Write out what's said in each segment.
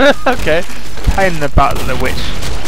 okay. Pain in the butt that the witch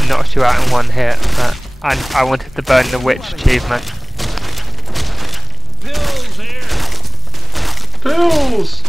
knocks you out in one hit, but I, I wanted to burn the witch achievement. Pills here. Pills!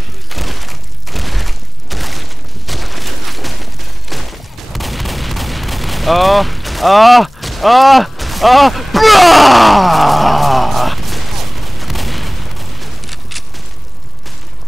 Oh, oh, oh, oh, brah!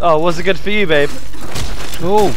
Oh, was it good for you, babe? Oh.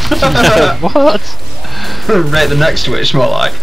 what? right, the next to witch, more like.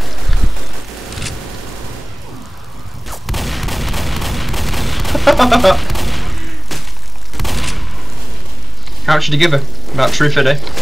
How much did you give her? About 350?